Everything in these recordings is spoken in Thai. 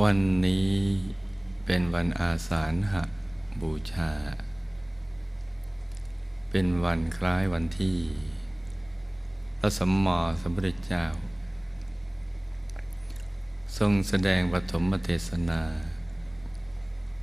วันนี้เป็นวันอาสาฬหบูชา เป็นวันคล้ายวันที่ พระสัมมาสัมพุทธเจ้า ทรงแสดงปฐมเทศนา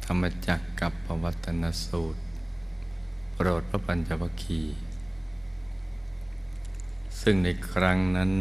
ธรรมจักกับปวัตนสูตร โปรดพระปัญจวัคคีย์ซึ่งในครั้งนั้น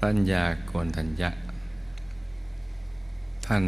ปัญญากนทัญญะ ท่าน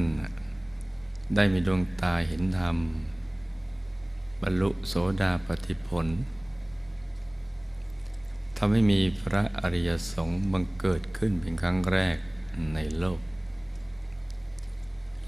ได้มีดวงตาเห็นธรรม บรรลุโสดาปฏิผลทำให้มีพระอริยสงฆ์บังเกิดขึ้นเป็นครั้งแรกในโลก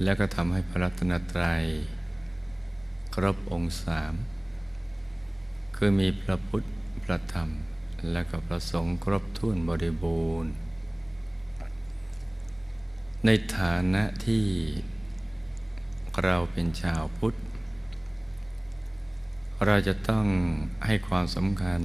แล้วก็ทำให้พระรัตนตรัย ครบองค์สามคือมีพระพุทธ พระธรรม และก็พระสงฆ์ครบถ้วนบริบูรณ์ ในฐานะที่เราเป็นชาวพุทธ เราจะต้องให้ความสำคัญ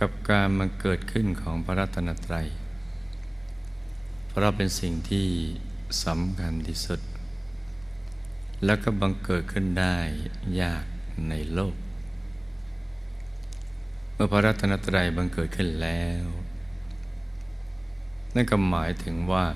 กับการมันเกิดขึ้นของพระรัตนตรัย เพราะเป็นสิ่งที่สำคัญที่สุด แล้วก็บังเกิดขึ้นได้ยากในโลก เมื่อพระรัตนตรัยบังเกิดขึ้นแล้ว นั่นก็หมายถึงว่า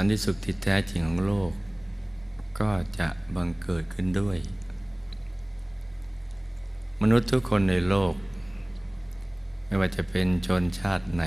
สันติสุขที่แท้จริงของโลก ก็จะบังเกิดขึ้นด้วย มนุษย์ทุกคนในโลก ไม่ว่าจะเป็นชนชาติไหน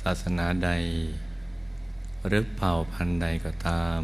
ศาสนาใด หรือเผ่าพันธุ์ใดก็ตาม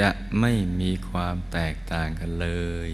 จะไม่มีความแตกต่างกันเลย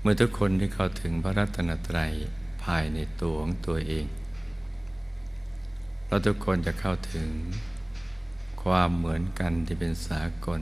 เมื่อทุกคนที่เข้าถึงพระรัตนตรัยภายในตัวของตัวเอง เราทุกคนจะเข้าถึงความเหมือนกันที่เป็นสากล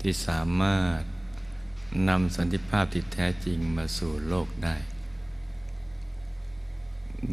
ที่สามารถนำสันติภาพที่แท้จริงมาสู่โลกได้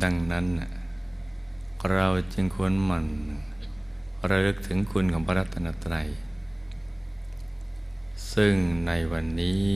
ดังนั้น เราจึงควรหมั่นระลึกถึงคุณของพระรัตนตรัย ซึ่งในวันนี้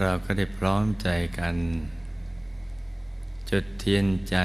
เราก็ได้พร้อมใจกัน จุดเทียนใจ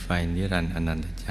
ไฟนิรันดร์อนันตใจ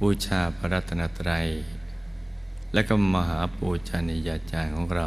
บูชาพระรัตนตรัย และก็มหาปูชนียาจารย์ของเรา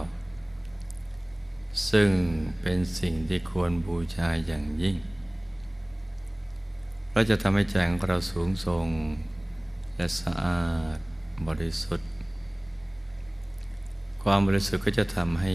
ซึ่งเป็นสิ่งที่ควรบูชาอย่างยิ่งเราจะทำให้ใจของเราสูงส่ง และสะอาดบริสุทธิ์ ความบริสุทธิ์ก็จะทำให้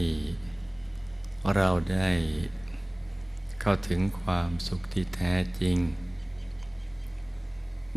เราได้ เข้าถึงความสุขที่แท้จริง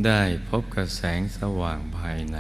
ได้พบกับแสงสว่างภายใน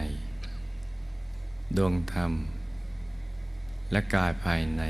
ดวงธรรม และกายภายใน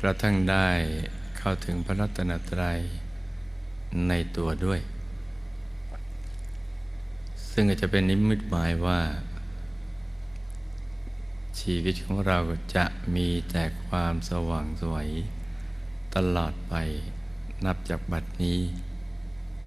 กระทั่งได้เข้าถึงพระรัตนตรัยในตัวด้วย ซึ่งอาจจะเป็นนิมิตหมายว่า ชีวิตของเราจะมีแต่ความสว่างสวย ตลอดไปนับจากบัดนี้